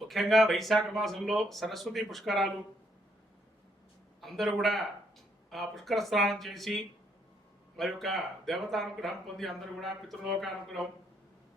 ముఖ్యంగా వైశాఖ మాసంలో సరస్వతి పుష్కరాలు అందరూ కూడా ఆ పుష్కర స్నానం చేసి వారి యొక్క దేవతానుగ్రహం పొంది అందరూ కూడా పితృలోకానుగ్రహం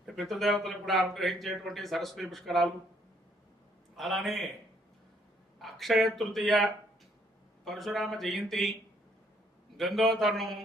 పితృదేవతలకు కూడా అనుగ్రహించేటువంటి సరస్వతి పుష్కరాలు. అలానే అక్షయ తృతీయ పరశురామ జయంతి గంగోతరణము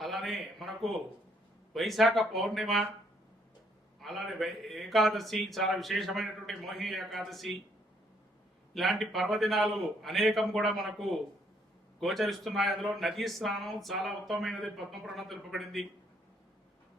అలానే మనకు వైశాఖ పౌర్ణిమ అలానే ఏకాదశి చాలా విశేషమైనటువంటి మోహిని ఏకాదశి. ఇలాంటి పర్వదినాలు అనేకం కూడా మనకు గోచరిస్తున్నాయి. అందులో నదీ స్నానం చాలా ఉత్తమమైనది పద్మపురాణం తెలుపబడింది.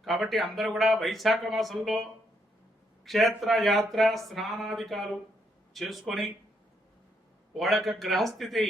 కాబట్టి అందరూ కూడా వైశాఖ మాసంలో క్షేత్ర యాత్ర స్నానాధికాలు చేసుకొని వాళ్ళ యొక్క గ్రహస్థితి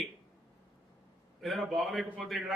ఏదైనా బాగలేకపోతే ఇక్కడ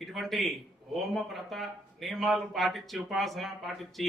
ఇటువంటి హోమ వ్రత నియమాలు పాటించి ఉపాసన పాటించి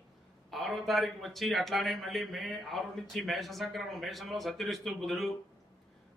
ఆరో తారీఖు వచ్చి అట్లానే మళ్ళీ మే ఆరు నుంచి మేష సంక్రమణ మేషంలో సంచరిస్తూ బుధుడు.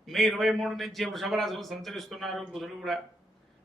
మే ఇరవై మూడు నుంచి వృషభరాశిలో సంచరిస్తున్నారు బుధుడు కూడా.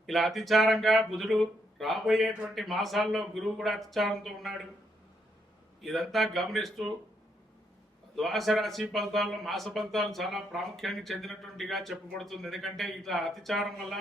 ఇలా అతిచారంగా బుధుడు రాబోయేటువంటి మాసాల్లో గురువు కూడా అతిచారంతో ఉన్నాడు. ఇదంతా గమనిస్తూ ద్వాస రాశి ఫలితాల్లో మాస ఫలితాలు చాలా ప్రాముఖ్యానికి చెందినటువంటిగా చెప్పబడుతుంది. ఎందుకంటే ఇట్లా అతిచారం వల్ల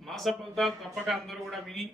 మాస ఫలితాలు తప్పక అందరూ కూడా విని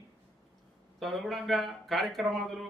తదనుగుణంగా కార్యక్రమాలు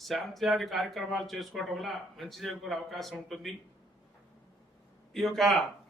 శాంత్యాది కార్యక్రమాలు చేసుకోవడం వల్ల మంచి చేకూరే అవకాశం ఉంటుంది. ఈ యొక్క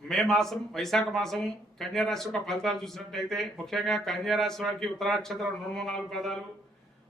మే మాసం వైశాఖ మాసం కన్యారాశి యొక్క ఫలితాలు చూసినట్టయితే ముఖ్యంగా కన్యారాశి వారికి ఉత్తరాక్షత్రం రెండు నాలుగు పాదాలు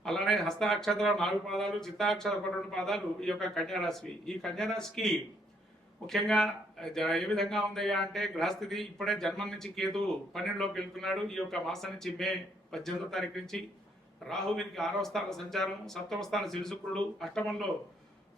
అలానే హస్తాక్షత్రం నాలుగు పాదాలు చిత్తాక్షరం రెండు పాదాలు ఈ యొక్క కన్యారాశివి ఈ కన్యారాశికి ముఖ్యంగా జ- ఏ విధంగా ఉందయ్యా అంటే గ్రహస్థితి ఇప్పుడే జన్మం నుంచి కేతు పన్నెండులోకి వెళ్తున్నాడు. ఈ యొక్క మాసం నుంచి మే పద్దెనిమిదో తారీఖు నుంచి రాహు వీరికి ఆరవ స్థాన సంచారం సప్తమ స్థాన శివశుక్రుడు అష్టమంలో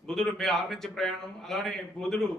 బుధుడు మే ఆరు నుంచి ప్రయాణం అలానే బుధుడు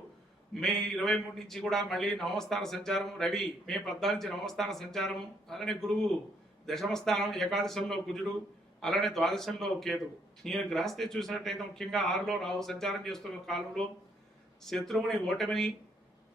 మే ఇరవై మూడు నుంచి కూడా మళ్ళీ నవమస్థాన సంచారం రవి మే పద్నాలుగు నుంచి నవమస్థాన సంచారం అలానే గురువు దశమస్థానం ఏకాదశంలో కుజుడు అలానే ద్వాదశంలో కేతు నేను గ్రహస్థితి చూసినట్టయితే ముఖ్యంగా ఆరులో రాహు సంచారం చేస్తున్న కాలంలో శత్రువుని ఓటమిని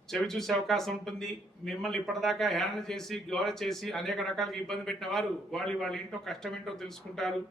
చెవి చూసే అవకాశం ఉంటుంది. మిమ్మల్ని ఇప్పటిదాకా హేళన చేసి గౌరవ చేసి అనేక రకాలుగా ఇబ్బంది పెట్టిన వారు వాళ్ళు వాళ్ళ ఏంటో కష్టం ఏంటో తెలుసుకుంటారు.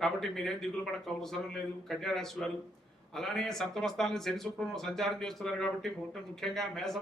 కాబట్టి మీరేం దిగులు పడక అవసరం లేదు. కన్యారాశి వారు. అలానే సప్తమ స్థానంలో శని శుక్రం సంచారం చేస్తున్నారు కాబట్టి ముఖ్యంగా మేస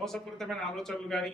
మోసపూరితమైన ఆలోచనలు కానీ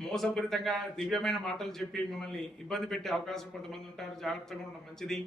మోసపూరితంగా దివ్యమైన మాటలు చెప్పి మిమ్మల్ని ఇబ్బంది పెట్టే అవకాశం కొంతమంది ఉంటారు. జాగ్రత్తగా ఉండడం మంచిది.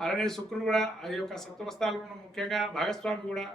అలానే శుక్రుడు కూడా ఆ యొక్క సప్తమ స్థానంలో ముఖ్యంగా భాగస్వామి కూడా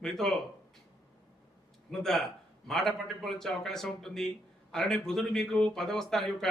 మీతో కొంత మాట పట్టింపులు వచ్చే అవకాశం ఉంటుంది. అలానే బుధుడు మీకు పదవ స్థానం యొక్క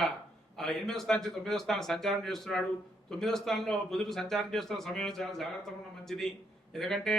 ఎనిమిదవ స్థానం నుంచి తొమ్మిదవ స్థానం సంచారం చేస్తున్నాడు. తొమ్మిదవ స్థానంలో బుధుడు సంచారం చేస్తున్న సమయంలో చాలా జాగ్రత్తగా ఉండడం మంచిది. ఎందుకంటే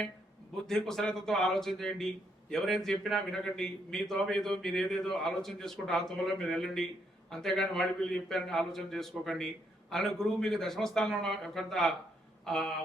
బుద్ధి కుశలతతో ఆలోచన చేయండి. ఎవరైతే చెప్పినా వినకండి. మీ తోవ ఏదో మీరు ఏదేదో ఆలోచన చేసుకుంటే ఆ తోవలో మీరు వెళ్ళండి. అంతేగాని వాళ్ళు వీళ్ళు చెప్పారని ఆలోచన చేసుకోకండి. అలానే గురువు మీకు దశమ స్థానంలో కొంత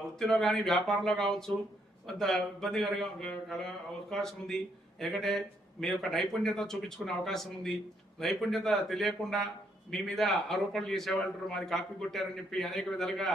వృత్తిలో కానీ వ్యాపారంలో కావచ్చు కొంత ఇబ్బందికరంగా అవకాశం ఉంది. ఎందుకంటే మీ యొక్క నైపుణ్యత చూపించుకునే అవకాశం ఉంది. నైపుణ్యత తెలియకుండా మీ మీద ఆరోపణలు చేసేవాళ్ళు మాది కాపీ కొట్టారని చెప్పి అనేక విధాలుగా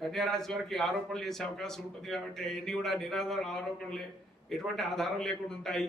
కన్యారాశి వారికి ఆరోపణలు చేసే అవకాశం ఉంటుంది కాబట్టి ఎన్ని కూడా నిరాధార ఆరోపణలే ఎటువంటి ఆధారం లేకుండా ఉంటాయి.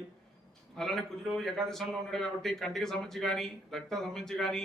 అలానే కుజుడు ఏకాదశంలో ఉన్నాడు కాబట్టి కంటికి సంబంధించి కానీ రక్తం సంబంధించి కానీ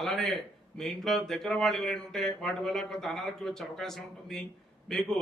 అలానే మీ ఇంట్లో దగ్గర వాళ్ళు ఎవరైనా ఉంటే వాటి వల్ల కొంత అనారోగ్యం వచ్చే అవకాశం ఉంటుంది. మీకు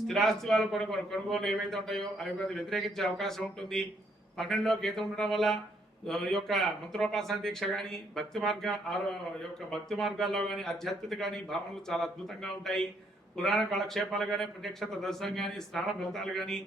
స్థిరాస్తి వాళ్ళు కొనుగోలు కొనుగోలు ఏవైతే ఉంటాయో అవి కొంత వ్యతిరేకించే అవకాశం ఉంటుంది. పన్నెండులో గీత ఉండడం వల్ల ఈ యొక్క మంత్రోపాసన దీక్ష కానీ భక్తి మార్గ ఆరో- యొక్క భక్తి మార్గాల్లో కానీ ఆధ్యాత్మిక కానీ భావనలు చాలా అద్భుతంగా ఉంటాయి. పురాణ కాలక్షేపాలు కానీ ప్రత్యక్షత దర్శనం కానీ స్నాన ఫలితాలు కానీ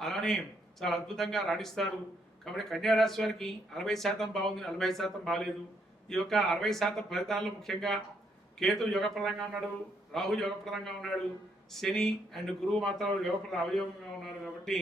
అలానే చాలా అద్భుతంగా రాణిస్తారు. కాబట్టి కన్యా వారికి అరవై శాతం బాగుంది నలభై శాతం బాగాలేదు ఈ యొక్క అరవై శాతం ఫలితాల్లో ముఖ్యంగా కేతు యోగప్రదంగా ఉన్నాడు రాహు యోగప్రదంగా ఉన్నాడు శని అండ్ గురువు మాత్రం యోగప్రద అవయోగంగా ఉన్నారు కాబట్టి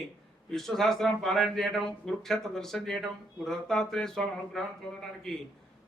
విష్ణు సహస్రం పారాయణ చేయడం కురుక్షేత్ర దర్శనం చేయడం దత్తాత్రేయ స్వామి అనుగ్రహం పొందడానికి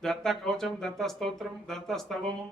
దత్త కవచం దత్త స్తోత్రం దత్త స్తవము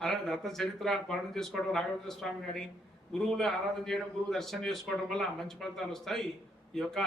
అలాగే దత్త చరిత్ర పాలన చేసుకోవడం రాఘవేంద్ర స్వామి కానీ గురువులు ఆరాధన చేయడం గురువు దర్శనం చేసుకోవడం వల్ల మంచి ఫలితాలు వస్తాయి ఈ యొక్క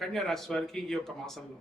కన్యా రాశి వారికి ఈ యొక్క మాసంలో.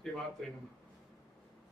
శ్రీమాత్రే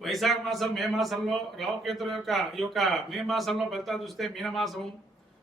వైశాఖ మాసం మే మాసంలో రావుకేతుల యొక్క ఈ యొక్క మే మాసంలో ఫలితాలు చూస్తే మీన మాసం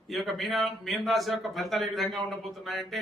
ఈ యొక్క మీన మీన రాశి యొక్క ఫలితాలు ఏ విధంగా ఉండబోతున్నాయంటే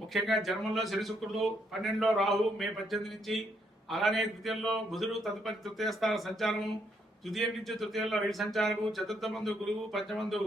ముఖ్యంగా జన్మంలో శని శుక్రుడు పన్నెండులో రాహు మే పద్దెనిమిది నుంచి అలానే ద్వితీయంలో బుధుడు తదుపరి తృతీయ స్థాన సంచారము తృతీయం నుంచి తృతీయంలో రవి సంచారము చతుర్థ మందు గురువు పంచమందు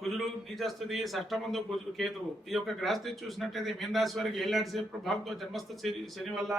కుజుడు నీచస్తుంది షష్టమందు కుజుడు కేతువు. ఈ యొక్క గ్రహస్థితి చూసినట్టయితే మీనరాశి వారికి ఏలాంటి సేపు ప్రభావంతో జన్మస్థ శని శని వల్ల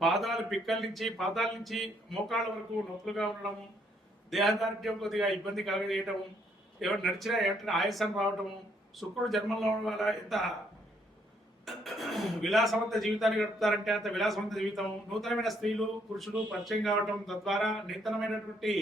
పాదాలు పిక్కల నుంచి పాదాల నుంచి మోకాళ్ళ వరకు నొప్పులుగా ఉండడము దేహదార్ఢ్యం కొద్దిగా ఇబ్బంది కలగజేయటము ఎవరు నడిచినా వెంటనే ఆయాసం రావటము శుక్రుడు జన్మంలో ఉండడం వల్ల ఎంత విలాసవంత జీవితాన్ని గడుపుతారంటే అంత విలాసవంత జీవితం. నూతనమైన స్త్రీలు పురుషులు పరిచయం కావటం తద్వారా నూతనమైనటువంటి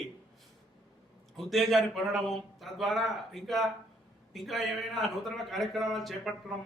ఉత్తేజాన్ని పొందడము తద్వారా ఇంకా ఇంకా ఏమైనా నూతన కార్యక్రమాలు చేపట్టడం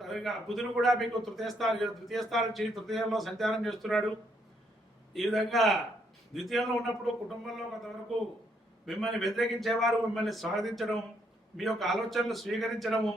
తరువాత బుధుడు కూడా మీకు తృతీయ స్థానం ద్వితీయ స్థానం నుంచి తృతీయంలో సంచారం చేస్తున్నాడు. ఈ విధంగా ద్వితీయంలో ఉన్నప్పుడు కుటుంబంలో కొంతవరకు మిమ్మల్ని వ్యతిరేకించేవారు మిమ్మల్ని స్వాగతించడం మీ యొక్క ఆలోచనలు స్వీకరించడము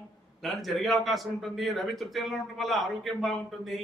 దాన్ని జరిగే అవకాశం ఉంటుంది రవి తృతీయంలో ఉండడం వల్ల ఆరోగ్యం బాగుంటుంది.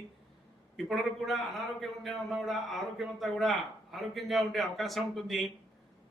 ఇప్పటివరకు కూడా అనారోగ్యంగా ఉన్న ఉన్నా కూడా ఆరోగ్యం అంతా కూడా ఆరోగ్యంగా ఉండే అవకాశం ఉంటుంది.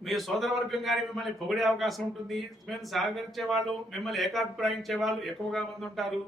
మీ సోదరవర్గం కానీ మిమ్మల్ని పొగిడే అవకాశం ఉంటుంది. మేము సహకరించే వాళ్ళు మిమ్మల్ని ఏకాభిప్రాయించే వాళ్ళు ఎక్కువగా మంది ఉంటారు.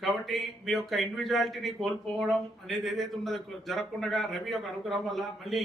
కాబట్టి మీ యొక్క ఇండివిజువాలిటీని కోల్పోవడం అనేది ఏదైతే ఉన్నదో జరగకుండా రవి యొక్క అనుగ్రహం వల్ల మళ్ళీ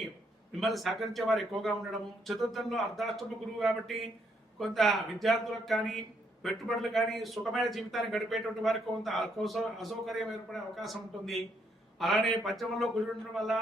మిమ్మల్ని సహకరించే వారు ఎక్కువగా ఉండడము. చతుర్థంలో అర్ధాష్టమ గురువు కాబట్టి కొంత విద్యార్థులకు కానీ పెట్టుబడులు కానీ సుఖమైన జీవితాన్ని గడిపేటువంటి వారి కొంత కోసం అసౌకర్యం ఏర్పడే అవకాశం ఉంటుంది. అలానే పంచమంలో గురి ఉండడం వల్ల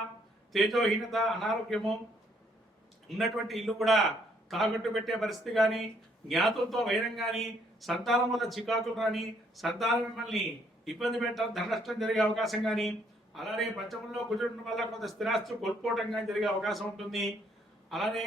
తేజోహీనత అనారోగ్యము ఉన్నటువంటి ఇల్లు కూడా తాకట్టు పెట్టే పరిస్థితి కానీ జ్ఞాతులతో వైరం కానీ సంతానం వల్ల చికాకులు రాని సంతానం మిమ్మల్ని ఇబ్బంది పెట్టడం ధన నష్టం జరిగే అవకాశం కానీ అలానే పంచమంలో కుజుడడం వల్ల కొంత స్థిరాస్తి కోల్పోవడం కానీ జరిగే అవకాశం ఉంటుంది. అలానే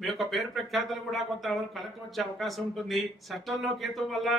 మీ యొక్క పేరు ప్రఖ్యాతలు కూడా కొంతవరకు కలెక్ట్ వచ్చే అవకాశం ఉంటుంది. చట్టంలో కేతు వల్ల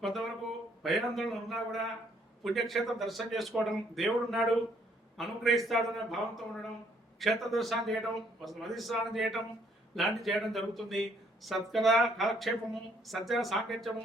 కొంతవరకు భయానందనలు ఉన్నా కూడా పుణ్యక్షేత్రం దర్శనం చేసుకోవడం దేవుడు ఉన్నాడు అనుగ్రహిస్తాడు అనే భావంతో ఉండడం క్షేత్ర దర్శనం చేయడం నది స్నానం చేయడం లాంటివి చేయడం జరుగుతుంది. సత్కర కాలక్షేపము సజ్జన సాంకేత్యము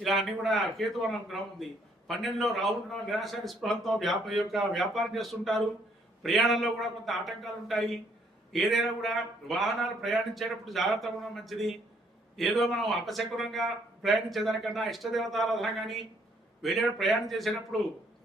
ఇలా అన్ని కూడా కేతు అనే గ్రహం ఉంది. పన్నెండులో రావుండడం నిరాశ నిస్పృహంతో వ్యాప యొక్క వ్యాపారం చేస్తుంటారు. ప్రయాణంలో కూడా కొంత ఆటంకాలు ఉంటాయి. ఏదైనా కూడా వాహనాలు ప్రయాణించేటప్పుడు జాగ్రత్తగా ఉండడం మంచిది. ఏదో మనం అపశకునంగా ప్రయాణించేదానికన్నా ఇష్టదేవతారాధన కానీ వేరే ప్రయాణం చేసేటప్పుడు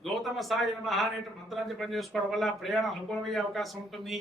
గౌతమ సాయి నమః అనే మంత్రాన్ని పనిచేసుకోవడం వల్ల ప్రయాణం అనుకూలమయ్యే అవకాశం ఉంటుంది.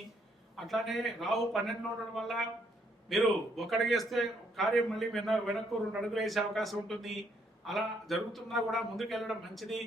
అట్లానే రావు పన్నెండులో ఉండడం వల్ల మీరు ఒకడిగేస్తే కార్యం మళ్ళీ వెన వెనక్కు రెండు అడుగులు వేసే అవకాశం ఉంటుంది. అలా జరుగుతున్నా కూడా ముందుకు వెళ్ళడం మంచిది.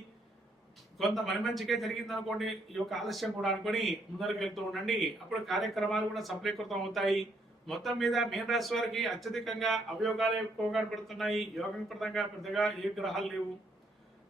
కొంత మన మంచికే జరిగింది అనుకోండి ఈ యొక్క ఆలస్యం కూడా అనుకొని ముందరకు వెళ్తూ ఉండండి. అప్పుడు కార్యక్రమాలు కూడా సఫలీకృతం అవుతాయి. మొత్తం మీద మీన రాశి వారికి అత్యధికంగా అవయోగాలు ఎక్కువగా పడుతున్నాయి యోగప్రదంగా పెద్దగా ఏ గ్రహాలు లేవు.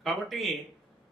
కాబట్టి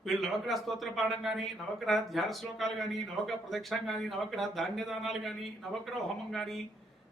వీళ్ళు నవగ్రహ స్తోత్ర పాఠం కానీ నవగ్రహ ధ్యాన శ్లోకాలు కానీ నవగ్రహ ప్రదక్షిణం కానీ నవగ్రహ ధాన్యదానాలు కానీ నవగ్రహ హోమం కానీ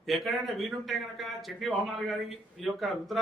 ఎక్కడైనా వీలుంటే కనుక చండీ హోమాలు కానీ ఈ యొక్క రుద్ర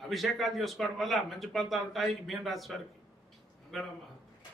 అభిషేకాలు చేసుకోవడం వల్ల మంచి ఫలితాలు ఉంటాయి మీన రాశి వారికి. మంగళం